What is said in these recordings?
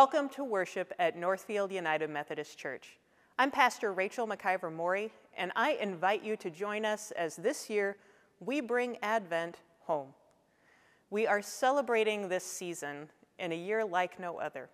Welcome to worship at Northfield United Methodist Church. I'm Pastor Rachel McIver Morey, and I invite you to join us as this year we bring Advent home. We are celebrating this season in a year like no other,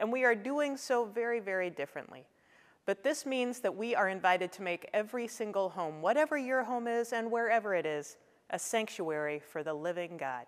and we are doing so very, very differently. But this means that we are invited to make every single home, whatever your home is and wherever it is, a sanctuary for the living God.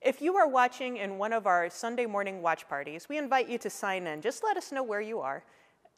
If you are watching in one of our Sunday morning watch parties, we invite you to sign in. Just let us know where you are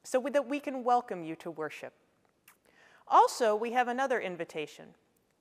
so that we can welcome you to worship. Also, we have another invitation.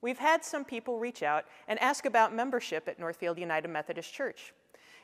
We've had some people reach out and ask about membership at Northfield United Methodist Church.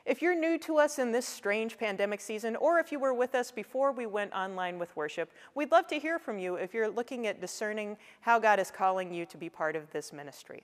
If you're new to us in this strange pandemic season, or if you were with us before we went online with worship, we'd love to hear from you if you're looking at discerning how God is calling you to be part of this ministry.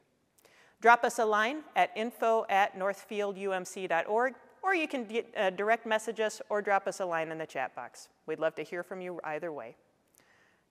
Drop us a line at info at northfieldumc.org, or you can get, uh, direct message us or drop us a line in the chat box. We'd love to hear from you either way.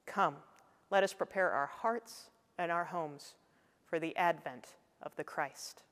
Come, let us prepare our hearts and our homes for the advent of the Christ.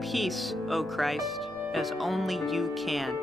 Peace, O Christ, as only you can.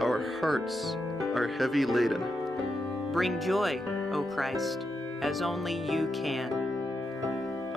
Our hearts are heavy laden. Bring joy, O Christ, as only you can.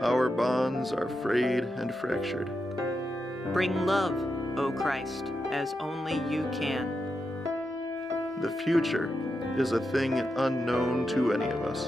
Our bonds are frayed and fractured. Bring love, O Christ, as only you can. The future is a thing unknown to any of us.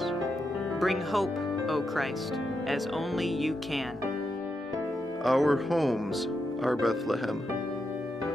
Bring hope, O Christ, as only you can. Our homes are Bethlehem,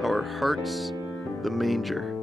our hearts the manger.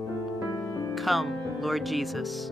Come, Lord Jesus.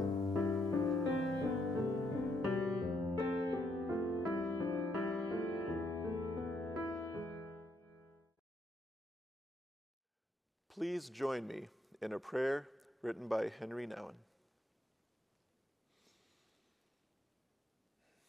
Please join me in a prayer written by Henri Nouwen.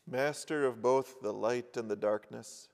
Master of both the light and the darkness,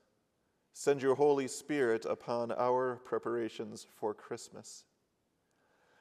Send your Holy Spirit upon our preparations for Christmas.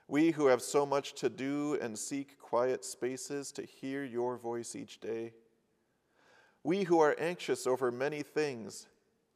We who have so much to do and seek quiet spaces to hear your voice each day. We who are anxious over many things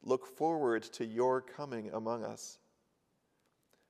look forward to your coming among us.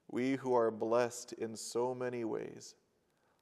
We who are blessed in so many ways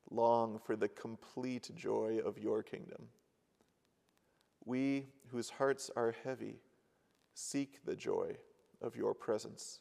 long for the complete joy of your kingdom. We whose hearts are heavy seek the joy of your presence.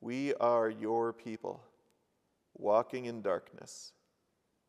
We are your people, walking in darkness,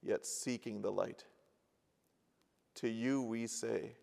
yet seeking the light. To you we say,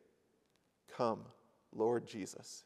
Come, Lord Jesus.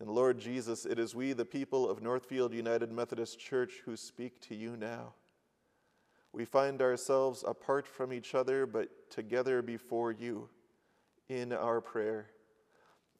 And Lord Jesus, it is we, the people of Northfield United Methodist Church, who speak to you now. We find ourselves apart from each other, but together before you in our prayer.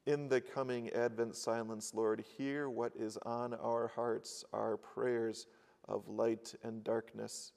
In the coming Advent silence, Lord, hear what is on our hearts, our prayers of light and darkness,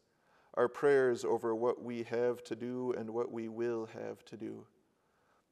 our prayers over what we have to do and what we will have to do,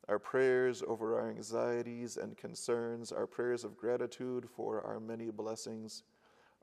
our prayers over our anxieties and concerns, our prayers of gratitude for our many blessings,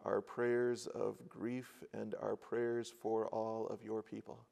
our prayers of grief, and our prayers for all of your people.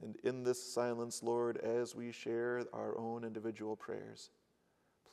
And in this silence, Lord, as we share our own individual prayers,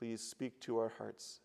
please speak to our hearts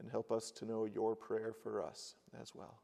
and help us to know your prayer for us as well.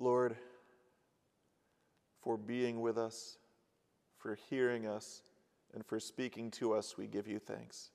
Lord, for being with us, for hearing us, and for speaking to us, we give you thanks.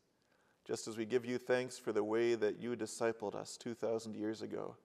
Just as we give you thanks for the way that you discipled us 2,000 years ago,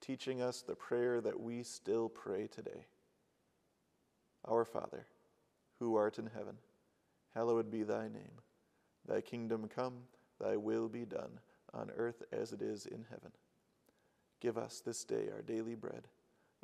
teaching us the prayer that we still pray today. Our Father, who art in heaven, hallowed be thy name. Thy kingdom come, thy will be done, on earth as it is in heaven. Give us this day our daily bread,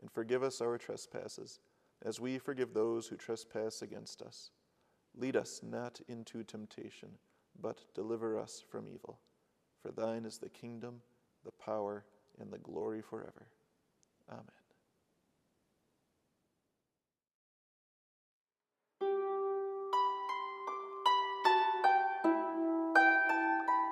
and forgive us our trespasses, as we forgive those who trespass against us. Lead us not into temptation, but deliver us from evil. For thine is the kingdom, the power, and the glory forever. Amen.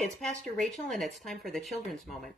It's Pastor Rachel, and it's time for the children's moment.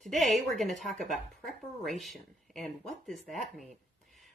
Today, we're going to talk about preparation. And what does that mean?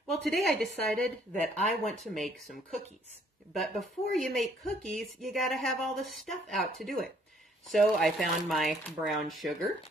Well, today I decided that I want to make some cookies. But before you make cookies, you got to have all the stuff out to do it. So I found my brown sugar,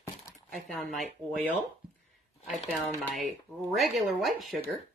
I found my oil, I found my regular white sugar,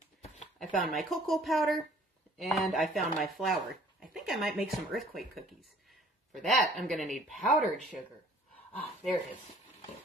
I found my cocoa powder, and I found my flour. I think I might make some earthquake cookies. For that, I'm going to need powdered sugar. Ah, there it is.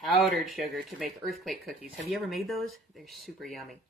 Powdered sugar to make earthquake cookies. Have you ever made those? They're super yummy.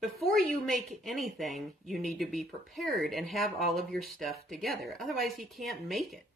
Before you make anything, you need to be prepared and have all of your stuff together. Otherwise, you can't make it.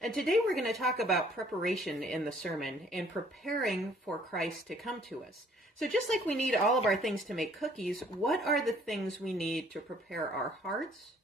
And today we're going to talk about preparation in the sermon and preparing for Christ to come to us. So just like we need all of our things to make cookies, what are the things we need to prepare our hearts,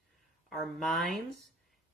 our minds,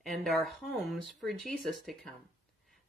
and our homes for Jesus to come.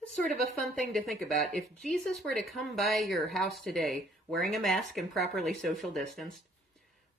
It's sort of a fun thing to think about. If Jesus were to come by your house today wearing a mask and properly social distanced,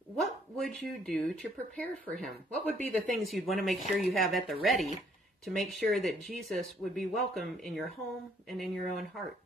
what would you do to prepare for him? What would be the things you'd want to make sure you have at the ready to make sure that Jesus would be welcome in your home and in your own heart?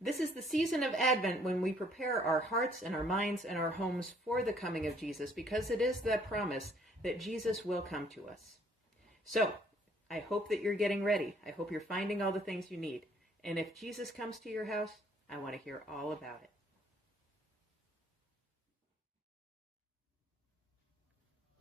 This is the season of Advent when we prepare our hearts and our minds and our homes for the coming of Jesus because it is that promise that Jesus will come to us. So I hope that you're getting ready. I hope you're finding all the things you need. And if Jesus comes to your house, I want to hear all about it.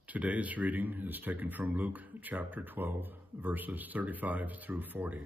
Today's reading is taken from Luke chapter 12, verses 35 through 40.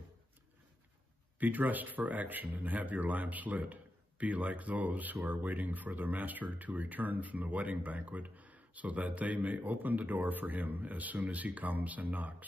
Be dressed for action and have your lamps lit. Be like those who are waiting for their master to return from the wedding banquet, so that they may open the door for him as soon as he comes and knocks.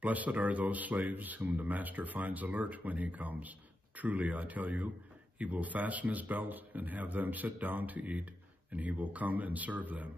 Blessed are those slaves whom the master finds alert when he comes. Truly, I tell you, he will fasten his belt and have them sit down to eat, and he will come and serve them.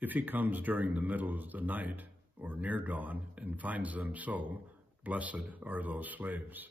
If he comes during the middle of the night or near dawn and finds them so, blessed are those slaves.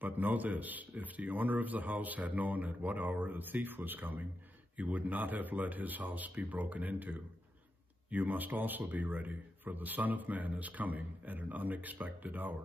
But know this, if the owner of the house had known at what hour the thief was coming, he would not have let his house be broken into. You must also be ready, for the Son of Man is coming at an unexpected hour.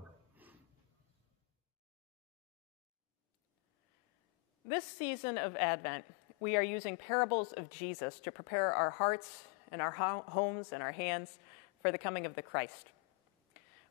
This season of Advent, we are using parables of Jesus to prepare our hearts and our homes and our hands for the coming of the Christ.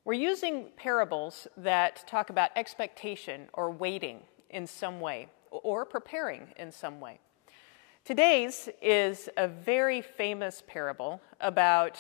We're using parables that talk about expectation or waiting in some way or preparing in some way. Today's is a very famous parable about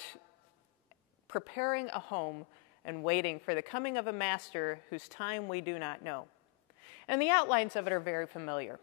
preparing a home and waiting for the coming of a master whose time we do not know. And the outlines of it are very familiar.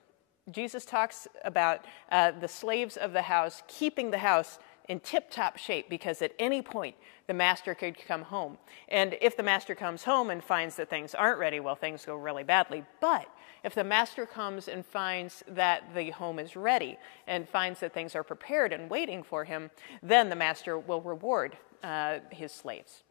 Jesus talks about uh, the slaves of the house keeping the house in tip top shape because at any point the master could come home. And if the master comes home and finds that things aren't ready, well, things go really badly. But if the master comes and finds that the home is ready and finds that things are prepared and waiting for him, then the master will reward uh, his slaves.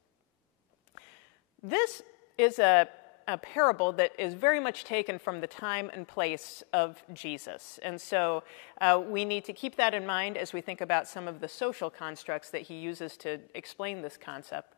This is a a parable that is very much taken from the time and place of Jesus. And so uh, we need to keep that in mind as we think about some of the social constructs that he uses to explain this concept.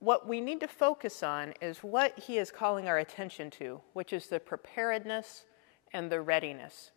What we need to focus on is what he is calling our attention to, which is the preparedness and the readiness.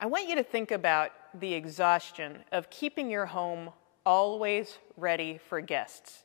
I want you to think about the exhaustion of keeping your home always ready for guests.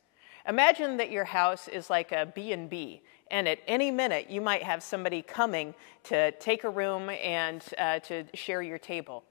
Imagine that your house is like a B&B and at any minute, you might have somebody coming to take a room and uh, to share your table.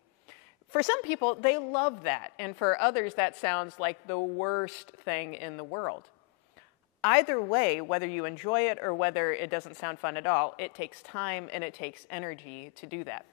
For some people, they love that. And for others, that sounds like the worst thing in the world. Either way, whether you enjoy it or whether it doesn't sound fun at all, it takes time and it takes energy to do that.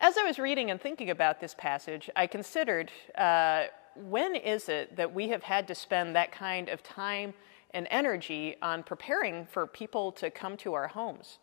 As I was reading and thinking about this passage, I considered uh, when is it that we have had to spend that kind of time and energy on preparing for people to come to our homes.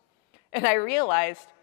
And I realized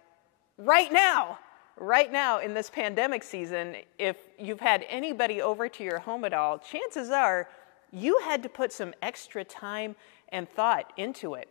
right now, right now in this pandemic season, if you've had anybody over to your home at all, chances are you had to put some extra time and thought into it.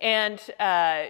And uh,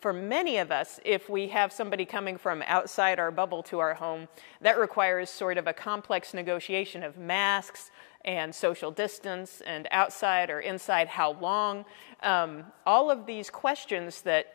for many of us, if we have somebody coming from outside our bubble to our home, that requires sort of a complex negotiation of masks, and social distance and outside or inside how long. Um, all of these questions that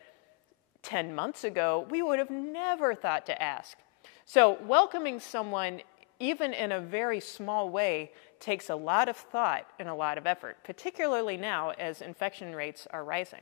10 months ago we would have never thought to ask. So, welcoming someone, even in a very small way, takes a lot of thought and a lot of effort, particularly now as infection rates are rising.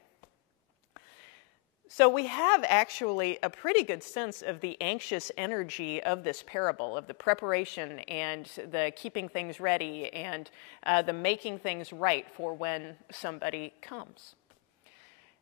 So we have actually a pretty good sense of the anxious energy of this parable, of the preparation and the keeping things ready and uh, the making things right for when somebody comes.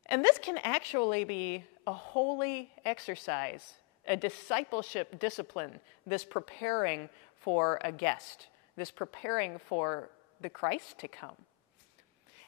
And this can actually be a holy exercise, a discipleship discipline, this preparing for a guest, this preparing for the Christ to come.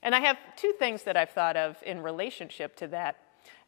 And I have two things that I've thought of in relationship to that.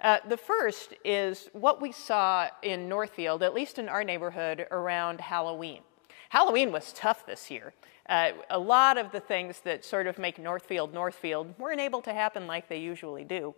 Uh, the first is what we saw in Northfield, at least in our neighborhood, around Halloween. Halloween was tough this year. Uh, a lot of the things that sort of make Northfield Northfield weren't able to happen like they usually do.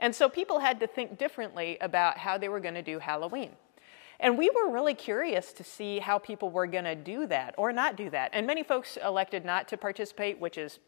And so people had to think differently about how they were going to do Halloween. And we were really curious to see how people were going to do that or not do that. And many folks elected not to participate, which is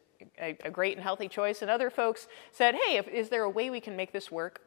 a, a great and healthy choice. And other folks said, hey, if, is there a way we can make this work?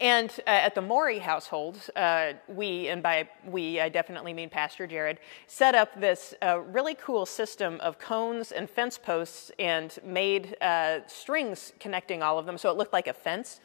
And uh, at the Morey household, uh, we, and by we, I definitely mean Pastor Jared, set up this uh, really cool system of cones and fence posts and made uh, strings connecting all of them so it looked like a fence.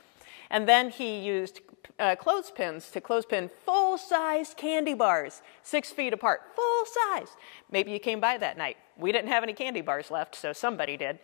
And then he used uh, clothespins to clothespin full size candy bars, six feet apart, full size. Maybe you came by that night. We didn't have any candy bars left, so somebody did.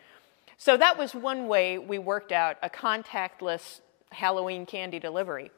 So that was one way we worked out a contactless Halloween candy delivery.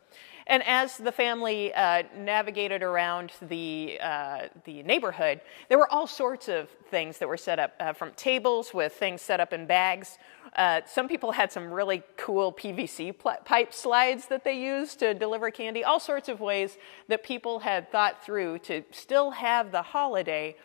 And as the family uh, navigated around the, uh, the neighborhood, there were all sorts of things that were set up, uh, from tables with things set up in bags. Uh, some people had some really cool PVC pipe slides that they used to deliver candy, all sorts of ways that people had thought through to still have the holiday,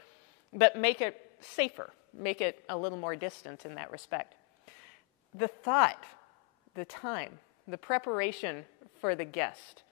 but make it safer, make it a little more distant in that respect. The thought, the time, the preparation for the guest.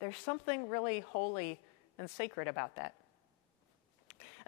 There's something really holy and sacred about that.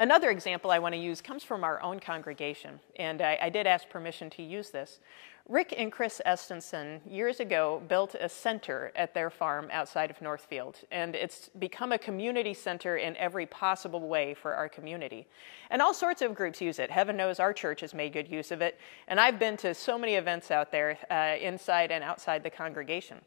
Another example I want to use comes from our own congregation, and I, I, did ask permission to use this. Rick and Chris Estenson years ago built a center at their farm outside of Northfield, and it's become a community center in every possible way for our community. And all sorts of groups use it. Heaven knows our church has made good use of it, and I've been to so many events out there, uh, inside and outside the congregation.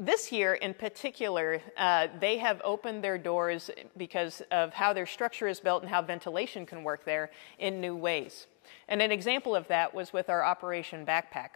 This year, in particular, uh, they have opened their doors because of how their structure is built and how ventilation can work there in new ways. And an example of that was with our Operation Backpack.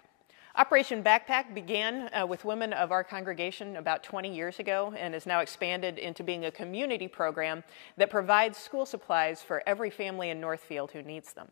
Operation Backpack began uh, with women of our congregation about 20 years ago and has now expanded into being a community program that provides school supplies for every family in Northfield who needs them.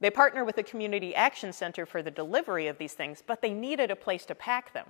They partner with the Community Action Center for the delivery of these things, but they needed a place to pack them.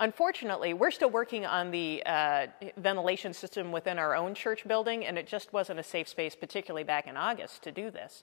Unfortunately, we're still working on the uh, ventilation system within our own church building, and it just wasn't a safe space, particularly back in August, to do this.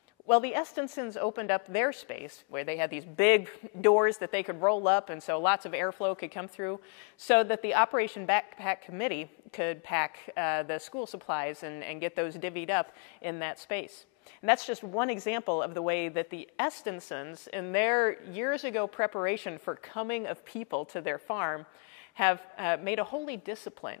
Well, the Estensons opened up their space where they had these big doors that they could roll up, and so lots of airflow could come through, so that the Operation Backpack Committee could pack uh, the school supplies and, and get those divvied up in that space. And that's just one example of the way that the Estensons, in their years ago preparation for coming of people to their farm, have uh, made a holy discipline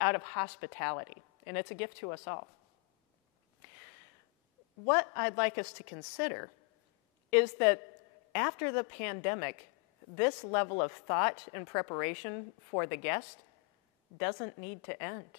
out of hospitality. And it's a gift to us all. What I'd like us to consider is that after the pandemic, this level of thought and preparation for the guest doesn't need to end.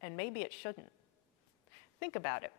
And maybe it shouldn't. Think about it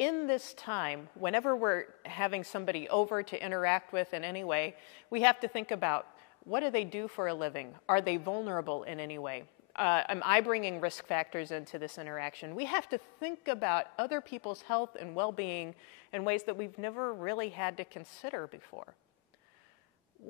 in this time, whenever we're having somebody over to interact with in any way, we have to think about what do they do for a living? Are they vulnerable in any way? Uh, am I bringing risk factors into this interaction? We have to think about other people's health and well being in ways that we've never really had to consider before.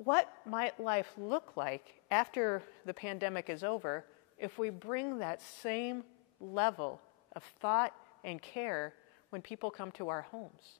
What might life look like after the pandemic is over if we bring that same level of thought and care when people come to our homes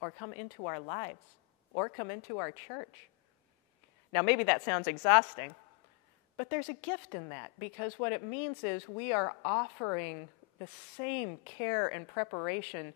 or come into our lives or come into our church. Now, maybe that sounds exhausting, but there's a gift in that because what it means is we are offering the same care and preparation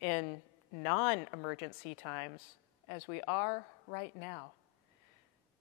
in non emergency times as we are right now.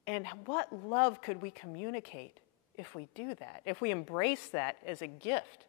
And what love could we communicate if we do that, if we embrace that as a gift?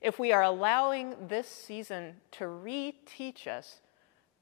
If we are allowing this season to reteach us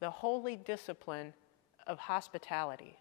the holy discipline of hospitality.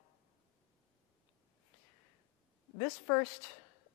This first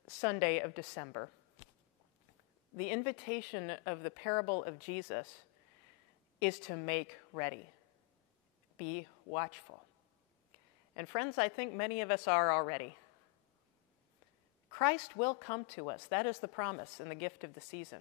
Sunday of December, the invitation of the parable of Jesus is to make ready, be watchful. And friends, I think many of us are already. Christ will come to us. That is the promise and the gift of the season.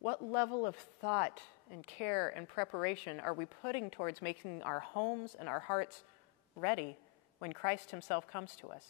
What level of thought and care and preparation are we putting towards making our homes and our hearts ready when Christ Himself comes to us?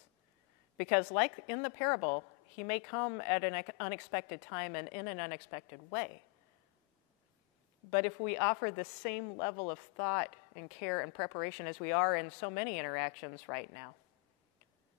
Because, like in the parable, He may come at an unexpected time and in an unexpected way. But if we offer the same level of thought and care and preparation as we are in so many interactions right now,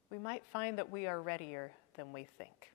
we might find that we are readier than we think.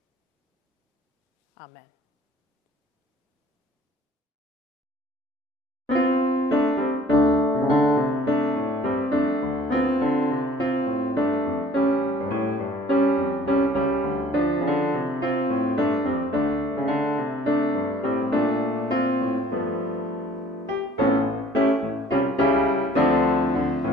Amen.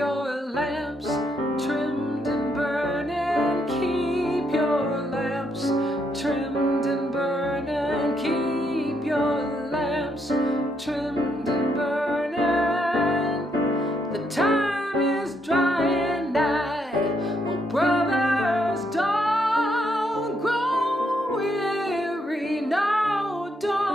your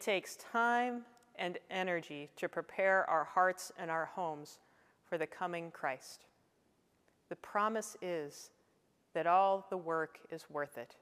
It takes time and energy to prepare our hearts and our homes for the coming Christ. The promise is that all the work is worth it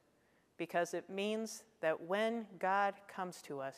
because it means that when God comes to us,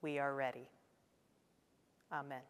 we are ready. Amen.